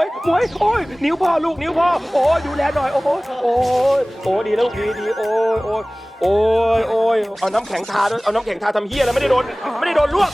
วยหมวยโอ้ยนิ้วพ่อลูกนิ้วพ่อโอ้ยดูแลหน่อยโอ้ยโอ้ยโอ้ยดีแล้วดีดีโอ้ยโอ้ยโอ้ยโอ้ยเอาน้ำแข็งทาด้วยเอาน้ำแข็งทาทำเฮียแล้วไม่ได้โดนไม่ได้โดนลวก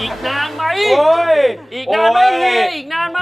อีกนานไหมโอ้ยอีกนานไหมโอ้เฮียยอีกนานไหม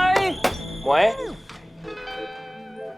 หมวย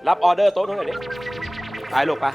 รับออเดอร์โต๊ะนู้นหน่อยดิไปลูกไป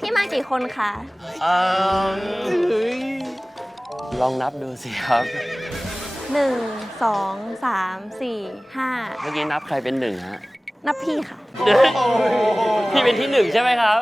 พี่มากี่คนคะอ่าลองนับดูสิครับหนึ่ง สองสามสี่ห้าเมื่อกี้นับใครเป็นหนึ่งฮะ นับพี่ค่ะ พี่เป็นที่หนึ่งใช่ไหมครับ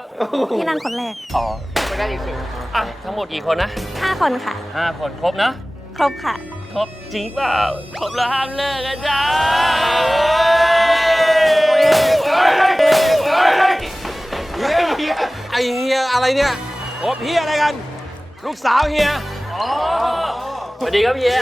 พี่นั่นคนแรกอ๋อไม่ได้อีกสิอะทั้งหมดกี่คนนะห้าคนค่ะห้าคนครบนะ ครบค่ะ ครบจริงเปล่าครบแล้วห้ามเลิกกันจ้าไอเฮียอะไรเนี่ยโอ้พี่อะไรกัน ลูกสาวเฮียส วัสดีครับเฮีย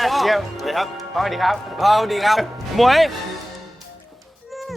พ่อดีครับหมวย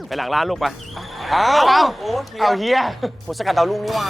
ไปหลังร้านลูกไปอ้าวเอาเฮียผมสกัดดาวลุงนี่ว่า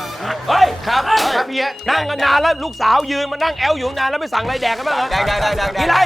เฮ้ยครับครับเฮียนั่งกันนานแล้วลูกสาวยืนมานั่งแอลอยู่นานแล้วไม่สั่งอะไรแดกกันบ้างเหรอได้ได้ได้ได้กินอะไร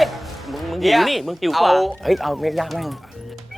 มึงมึงหิวนี่มึงหิวกว่าเฮ้ยเอาเม็ดยากแม่ง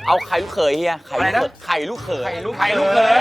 เอาไข่ลูกเขยเฮียไข่อะไรลูนะกไข่ลูกเขยไข่ลูกเขย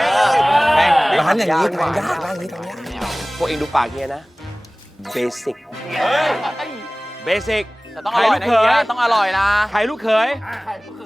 ร้านอย่างนี้ทำยากร้านนี้ทำยากพวกเองดูปากเฮียนะเบสิก เบสิกแต่ต้องอร่อยนะเฮียต้องอร่อยนะไข่ลูกเขย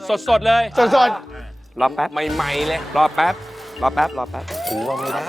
สดสดๆเลย สดรอแป๊บ ใหม่ๆเลย รอแป๊บ รอแป๊บ รอแป๊บกูว่าไม่ได้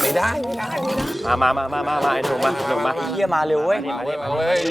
ไม่ได้ ไม่ได้ไม่ได้มามามามามามาไอ้หนุ่มมาหนุ่มมาไอ้เฮียมาเร็วเว้ย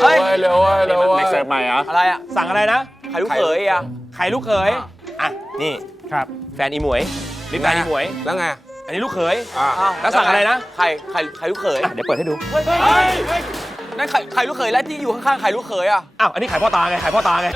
เฮ้ยเร็วเว้ยเร็วเว้ยเร็วเว้ยเสิร์ฟใหม่เหรออะไรอะ สั่งอะไรนะ ไข่ลูกเขยอะ ไข่ลูกเขย อะ นี่ ครับ แฟนอีหมวยนี่แฟนอีหมวย แล้วไง อันนี้ลูกเขยอ่าอ้าวแล้วสั่งอะไรนะ ไข่ ไข่ ไข่ลูกเขยอะเดี๋ยวเปิดให้ดู นั่นไข่ไข่ลูกเขยแล้วที่อยู่ข้างๆไข่ลูกเขยอะ อ้าว อันนี้ไข่พ่อตาไงไข่พ่อตาไง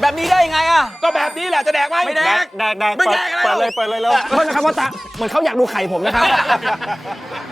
แบบนี้ได้ยังไงอะ ก็แบบนี้แหละจะแดกไหมไม่แดก แดกแดกไม่แดกอะไร เปิดเลย เปิดเลยเร็วโทษนะครับว่าตา เหมือนเขาอยากดูไข่ผมนะครับ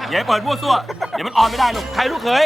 อย่าให้เปิดมั่วซั่ว เดี๋ยวมันออนไม่ได้ลูกไข่ลูกเขย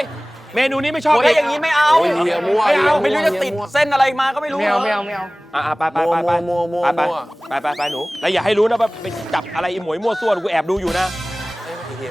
เมนูนี้ไม่ชอบโอ้ยถ้าอย่างนี้ไม่เอาโอ้ยเฮียมั่วไม่เอาเฮียมั่วไม่รู้จะติดเส้นอะไรมาก็ไม่รู้ไม่เอาไม่เอาไม่เอาอะๆไปไปไปไปมั่วมั่วไปไปมั่วไปไปไปหนู แล้วอย่าให้รู้นะว่าไปจับอะไรอีหมวยมั่วซั่วกูแอบดูอยู่นะ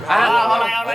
เอาอะไรเอาอะไร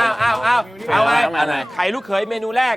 อ้าวอ้าวอ้าวอ้าวเอาไงเอาอะไรไข่ลูกเขยเมนูแรก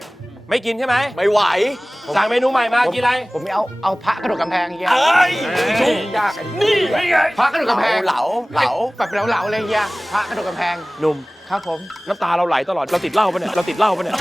ไม่กินใช่ไหมไม่ไหว สั่งเมนูใหม่มากินอะไรผมไม่เอาเอาพระกระโดดกำแพงเฮียชุ่มยากนี่ไงพระกระโดดกำแพงเหลาเหลาแบบเหลาๆเลยเฮียพระกระโดดกำแพงหนุ่มครับผมน้ำตาเราไหลตลอดเราติดเหล้าปะเนี่ยเราติดเหล้าปะเนี่ย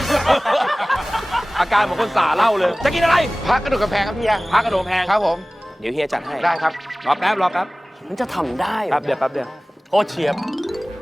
อาการเหมือนคนสาเหล้าเลย จะกินอะไรพระกระโดดกำแพงครับเฮียพักกระโดดแพงครับผมเดี๋ยวเฮียจัดให้ได้ครับรอแป๊บรอแป๊บมันจะทำได้เหรอแป๊บเดียวแป๊บเดียวโคตรเฉียบ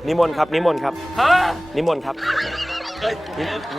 นิมนต์ครับ นิมนต์ครับ ฮะนิมนต์ครับ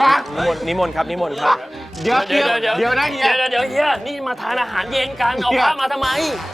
พระนิมนต์นิมนต์ครับ นิมนต์ครับ เดี๋ยวเดี๋ยวเดี๋ยวนะเฮีย เดี๋ยวเดี๋ยวเฮียนี่มาทานอาหารเย็นกันเอาพระมาทำไม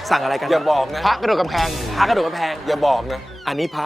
สั่งอะไรกันอย่าบอกนะ พระกระโดดกำแพงพักกระโดดกำแพง อย่าบอกนะ อันนี้พระ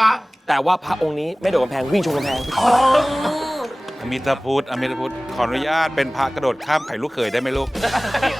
พระแต่ว่าพระองค์นี้ไม่โดดกำแพงวิ่งชนกำแพง อมิตรพุทธอมิตรพุทธขออนุญาตเป็นพระกระโดดข้ามไข่ลูกเขยได้ไหมลูก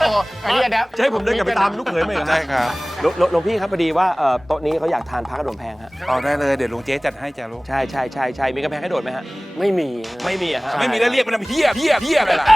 โอ้อันนี้อะแดปจะให้ผมเดินกลับไปตามลูกเขยไหมเหรอใช่ครับหลวงหลวงหลวงพี่ครับพอดีว่าเอ่อโต๊ะนี้เขาอยากทานพระกระโดดกำแพงฮะเอาได้เลยเดี๋ยวลุงเจ๊จัดให้จ้าลูก ใช่ใช่ใช่ใช่มีกำแพงให้โดดไหมฮะไม่มีไม่มีอะฮะไม่มีแล้วเรียกมันเฮียเฮียเฮียอะไรล่ะ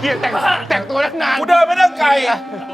เฮียแต่งแต่งตัวตั้งนาน กูเดินมาตั้งไกล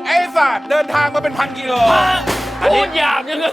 ไอ้สัตว์เดินทางมาเป็นพันกิโล พูดหยาบยังไง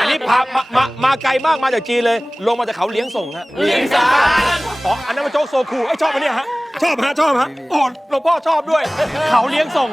อันนี้พามามามาไกลมากมาจากจีนเลย ลงมาจากเขาเลี้ยงส่งฮะเลี้ยงสารอ๋ออันนั้นมันโจ๊กโซคูไอ้ยชอบมันเนี่ยฮะชอบฮะชอบฮะโอ้หลวงพ่อชอบด้วย เขาเลี้ยงส่ง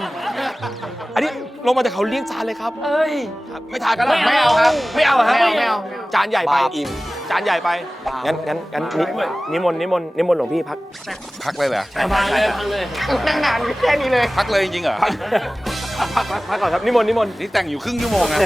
อันนี้ลงมาจากเขาเลี้ยงจานเลยครับ เอ้ยครับไม่ทานกันแล้วไม่เอาครับไม่เอาฮะไม่เอาไม่เอา จานใหญ่ไปบาปอิ่มจานใหญ่ไปงั้นงั้นงั้นนินิมนต์นิมนต์นิมนต์หลวงพี่พักพักเลยเหรอ พังเลยพังเลย นั่งนานแค่นี้เลย พักเลยจริงๆเหรอ พักพักพักพักก่อนครับนิมนต์นิมนต์นี่แต่งอยู่ครึ่งชั่วโมงนะ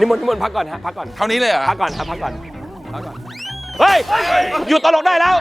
นิมนต์นิมนต์พักก่อนฮะพักก่อนเท่านี้เลยเหรอพักก่อนครับพักก่อนพักก่อนเฮ้ยหยุดตลกได้แล้ว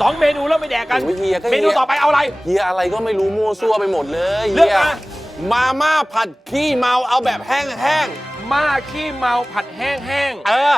สองเมนูแล้วไม่แดกกัน โอ้ยเฮียก็เฮีย เมนูต่อไปเอาอะไร เฮียอะไรก็ไม่รู้มั่วซั่วไปหมดเลยเลือกเฮียมา มาม่าผัดขี้เมาเอาแบบแห้งม่าขี้เมาผัดแห้งๆเออ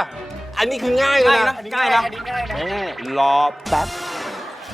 อันนี้คือง่ายเลยนะง่ายนะๆรอแป๊บ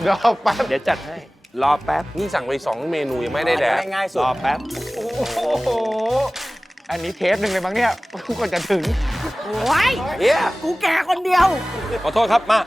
เดี๋ยวแป๊บเดี๋ยวจัดให้ รอแป๊บนี่สั่งไปสองเมนูยังไม่ได้แดกง่ายสุรดอแป๊บโอ้โหอันนี้เทปหนึ่งเลยมั้งเนี่ยกว่าจะถึงว้ายเฮียกูแก่คนเดียว ขอโทษครับมา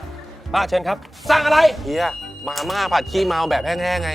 มาเชิญครับ สั่งอะไรเฮียมาม่าผัดขี้เมาแบบแห้งๆไง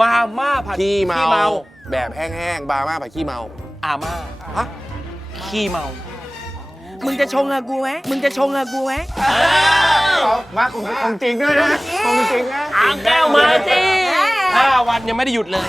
มาม่าผัดขี้เมาขี้เมาแบบแห้งๆบาม่าผัดขี้เมาอาม่าฮะขี้เมา มึงจะชงกับกูไหมมึงจะชงกับกูไหมมาของของจริงด้วยนะของจริงนะอ่างแก้วมาสิแหมห้าวันยังไม่ได้หยุดเลย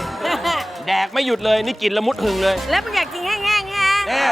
แดกไม่หยุดเลยนี่กินละมุดหึงเลยแล้วมึงอยากกินแห้งๆไงเอ๊ะ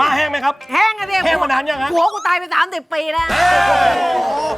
มาแห้งไหมครับ แห้งอะพี่แห้งมานานยังฮะ หัวกูตายไปสามสิบปีแล้ว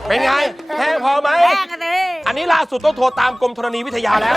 เป็นไง แห้งพอไหม แห้งอะดิอันนี้ล่าสุดต้องโทรตามกรมธรณีวิทยาแล้ว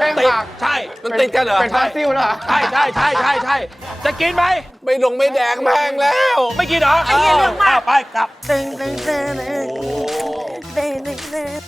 แห้งติดปาก ใช่มันติดกันเหรอเป็นฟาซิลแล้วเหรอใช่ใช่ใช่ใช่ใช่จะกินไหม ไม่ลงไม่แดกแม่งแล้ว ไม่กินเหรอไอ้เหี้ยเรื่องมากวไปกลับ ตึงตึงตึงตึงตึงตึงตึง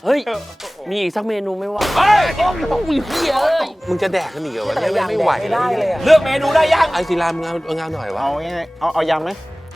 เฮ้ย มีอีกสักเมนูไหมวะเฮ้ยมึงจะแดกกันอีกเหรอวะเนี่ยไม่ไหวแล้วเนี่ยเลือกเมนูได้ยังไอศิลามึงเอาเอางานหน่อยวะเอาไงเอาเอายำไหม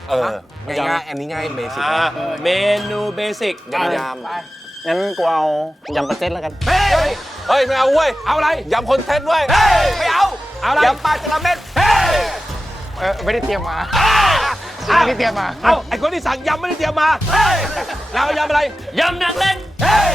เออง่ายๆอันนี้ง่ายเบสิกอ่าเมนูเบสิกยำยงั้นกูเอายำปลาเจ็ดแล้วกันเฮ้ยำเฮ้ยไม่เอาเว้ยเอาอะไรยำคนเทสเว้ยเฮ้ยไม่เอาเอาอะไรยำปลาจระเม็ดเฮ้ยเออไม่ได้เตรียมมา อ้าวไม่ได้เตรียมมา เอาไอคนที่สั่งยำไม่ได้เตรียมมาเฮ้ยเราเอายำอะไร ยำนางเล่นเฮ้ย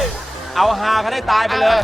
เอาฮาเขาได้ตายไปเลย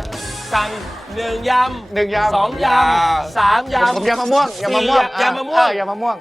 สั่งหนึ่งยำหนึ่งยำสองยำสามยำผมยำมะม่วงยำมะม่วงสี่ยำมะม่วงเออยำมะม่วง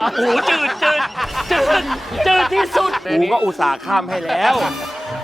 โอ้โหจืดจืดจืดจืดที่สุดกูก็อุตส่าห์ข้ามให้แล้ว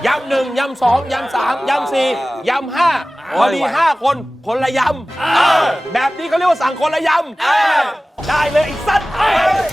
ยำหนึ่งยำสองยำสามยำสี่ยำห้า พอดีห้าคนคนละยำเออแบบนี้เขาเรียกว่าสั่งคนละยำเออได้เลยไอ้สัตว์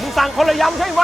มึงสั่งคนละยำใช่ไหม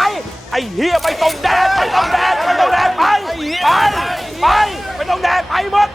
ไอ้เฮียไปตรงแดนไปตรงแดนไปตรงแดนไปไปไปไปตรงแดนไปหมด